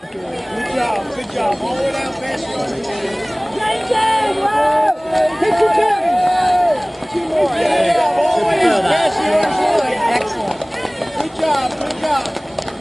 Good job, good job. All the way down fast running. Jenkins! Hit your kick! Two more. Good job, all the way down fast running. Excellent. Good job, good job.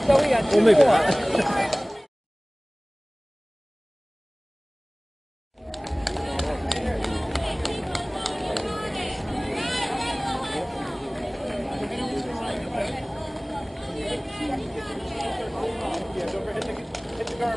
So we got two more.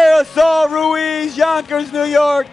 Marisol Ruiz, Yonkers, New York.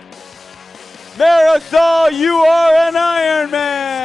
Marisol, you are an Ironman.